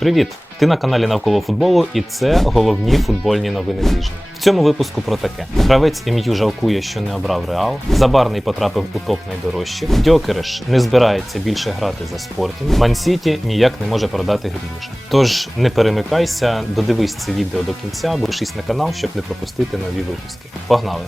Привіт! Ти на каналі Навколо футболу, і це головні футбольні новини тижня. В цьому випуску про таке: гравець ім'ю жалкує, що не обрав Реал. Забарний потрапив у топ найдорожчих. Дьокереш не збирається більше грати за спортінг. Мансіті ніяк не може продати Гріліша. Тож не перемикайся, додивись це відео до кінця, пишись на канал, щоб не пропустити нові випуски. Погнали!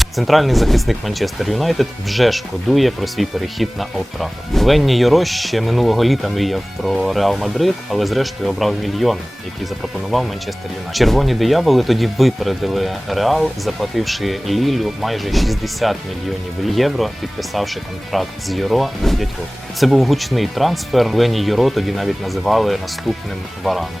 Центральний захисник Манчестер Юнайтед вже шкодує про свій перехід на Олд Траффорд. Ленні Йоро ще минулого літа мріяв про Реал Мадрид, але зрештою обрав мільйон, який запропонував Манчестер Юнайтед. Червоні дияволи тоді випередили Реал, заплативши Лілю майже 60 мільйонів євро, підписавши контракт з Йоро на 5 років. Це був гучний трансфер. Лені Йоро тоді навіть називали наступним вараном.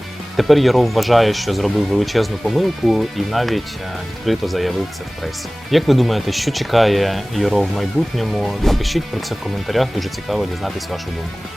Тепер Яров вважає, що зробив величезну помилку і навіть е, відкрито заявив це в пресі. Як ви думаєте, що чекає Яров в майбутньому? Напишіть про це в коментарях. Дуже цікаво дізнатись вашу думку.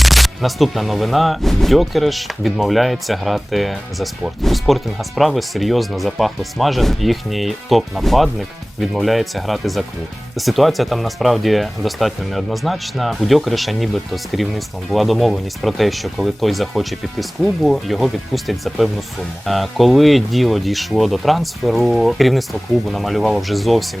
Наступна новина: Дьокереш відмовляється грати за спорт. У спортінга справи серйозно запахло смажен. Їхній топ-нападник відмовляється грати за клуб. Ситуація там насправді достатньо неоднозначна. У Дьокереша нібито з керівництвом була домовленість про те, що коли той захоче піти з клубу, його відпустять за певну суму. Е, Коли діло дійшло до трансферу, керівництво клубу намалювало вже зовсім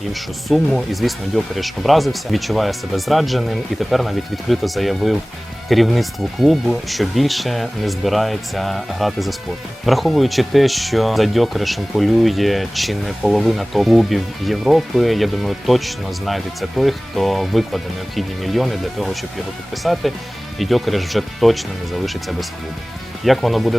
іншу суму, і звісно, Дьокереш образився, відчуває себе зрадженим і тепер навіть відкрито заявив керівництву клубу, що більше не збирається грати за спорт. Враховуючи те, що за Дьокерешем полює чи не половина топ клубів Європи, я думаю, точно знайдеться той, хто викладе необхідні мільйони для того, щоб його підписати, і Дьокереш вже точно не залишиться без клубу. Як воно буде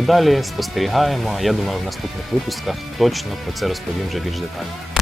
далі, спостерігаємо. Я думаю, в наступних випусках точно про це розповім вже більш детально.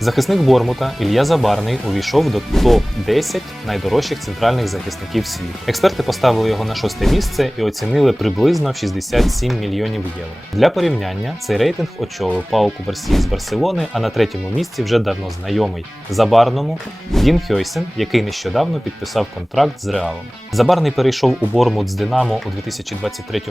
Захисник Бормута Ілья Забарний увійшов до топ-10 найдорожчих центральних захисників світу. Експерти поставили його на шосте місце і оцінили приблизно в 67 мільйонів євро. Для порівняння цей рейтинг очолив Пау Кубарсі з Барселони, а на третьому місці вже давно знайомий Забарному Дін Хьойсен, який нещодавно підписав контракт з Реалом. Забарний перейшов у Бормут з Динамо у 2023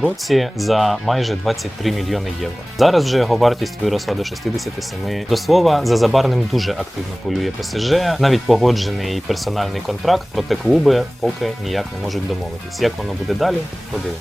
році за майже 23 мільйони євро. Зараз вже його вартість виросла до 67. До слова, за Забарним дуже активно полює ПСЖ, навіть погоджений персональний контракт, проте клуби поки ніяк не можуть домовитись. Як воно буде далі, подивимось.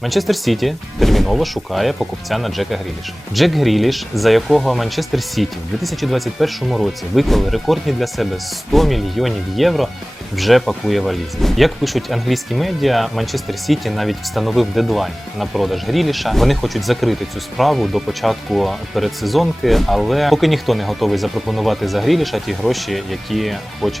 Манчестер Сіті терміново шукає покупця на Джека Гріліша. Джек Гріліш, за якого Манчестер Сіті в 2021 році виклали рекордні для себе 100 мільйонів євро, вже пакує валізи. Як пишуть англійські медіа, Манчестер Сіті навіть встановив дедлайн на продаж Гріліша. Вони хочуть закрити цю справу до початку передсезонки, але поки ніхто не готовий запропонувати за Гріліша ті гроші, які хоче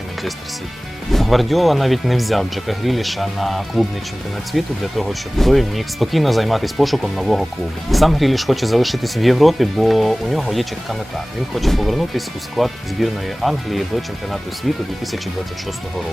Манчестер Сіті. Гвардіола навіть не взяв Джека Гріліша на клубний чемпіонат світу для того, щоб той міг спокійно займатися пошуком нового клубу. Сам Гріліш хоче залишитись в Європі, бо у нього є чітка мета. Він хоче повернутись у склад збірної Англії до чемпіонату світу 2026 року.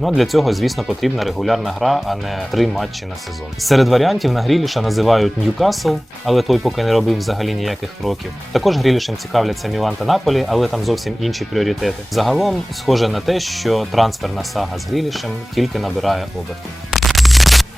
Ну а для цього, звісно, потрібна регулярна гра, а не три матчі на сезон. Серед варіантів на Гріліша називають Ньюкасл, але той поки не робив взагалі ніяких кроків. Також Грілішем цікавляться Мілан та Наполі, але там зовсім інші пріоритети. Загалом схоже на те, що трансферна сага з Грілішем тільки набирає обертів.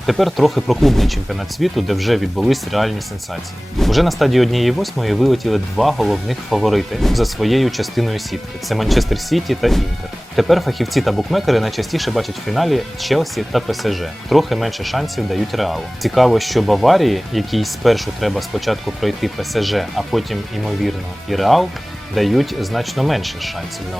Тепер трохи про клубний чемпіонат світу, де вже відбулись реальні сенсації. Уже на стадії однієї восьмої вилетіли два головних фаворити за своєю частиною сітки: це Манчестер Сіті та Інтер. Тепер фахівці та букмекери найчастіше бачать в фіналі Челсі та ПСЖ. Трохи менше шансів дають реалу. Цікаво, що Баварії, якій спершу треба спочатку пройти ПСЖ, а потім, ймовірно, і Реал, дають значно менше шансів на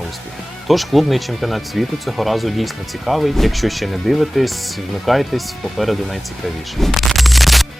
успіх. Тож клубний чемпіонат світу цього разу дійсно цікавий. Якщо ще не дивитесь, вмикайтесь попереду найцікавіше.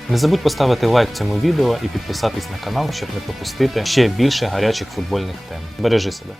Не забудь поставити лайк цьому відео і підписатись на канал, щоб не пропустити ще більше гарячих футбольних тем. Бережи себе.